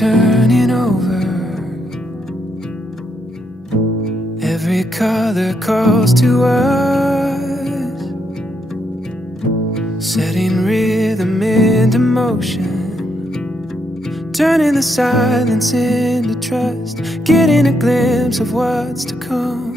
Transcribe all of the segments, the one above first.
turning over. Every color calls to us, setting rhythm into motion. Turning the silence into trust, getting a glimpse of what's to come.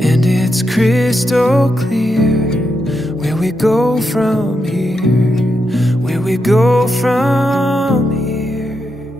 And it's crystal clear where we go from here, we go from here,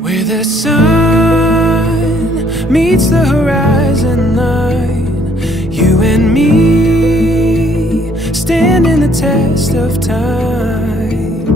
where the sun meets the horizon line. You and me standing the test of time.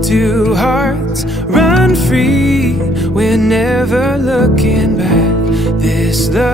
Two hearts run free. We're never looking back. This love,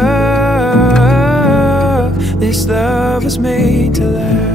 this love was made to last.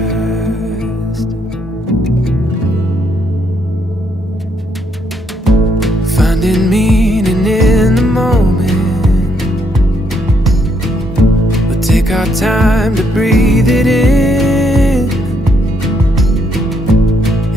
Our time to breathe it in.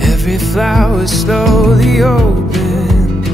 Every flower slowly opens.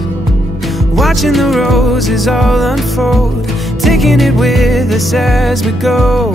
Watching the roses all unfold. Taking it with us as we go.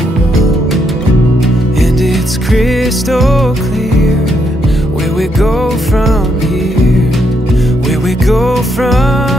And it's crystal clear where we go from here. Where we go from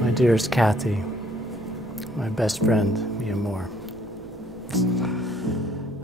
My dearest Kathy, my best friend, mi amor.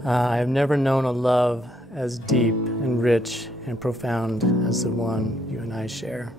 Uh, I have never known a love as deep and rich and profound as the one you and I share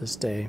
this day.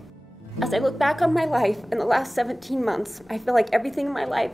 As I look back on my life in the last 17 months, I feel like everything in my life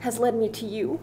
has led me to you.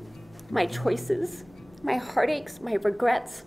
My choices, my heartaches, my regrets,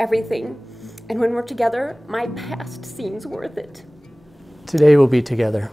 everything. And when we're together, my past seems worth it. Today we'll be together.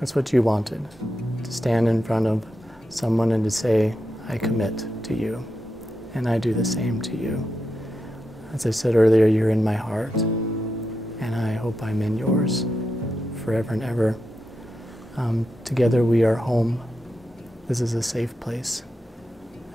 That's what you wanted to stand in front of someone and to say, I commit to you. And I do the same to you. As I said earlier, you're in my heart, and I hope I'm in yours forever and ever. Um, together we are home. This is a safe place.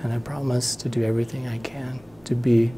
And I promise to do everything I can to be,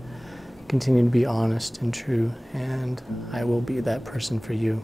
continue to be honest and true, and I will be that person for you.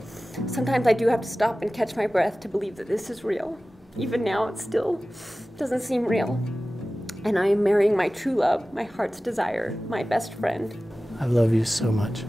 Sometimes I do have to stop and catch my breath to believe that this is real. Even now, it still doesn't seem real. And I am marrying my true love, my heart's desire, my best friend. I love you so much.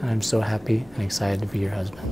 And I'm so happy and excited to be your husband.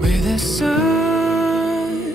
Where the sun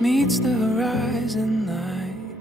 meets the horizon line,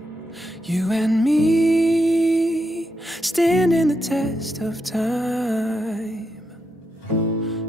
you and me standing the test of time.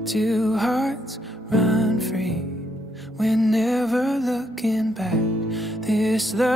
Two hearts run free, we're never looking back. This love,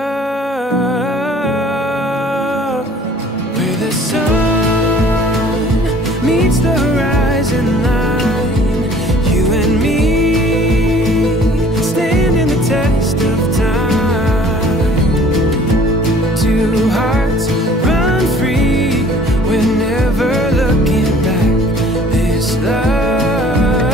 where the sun meets the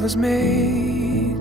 was made.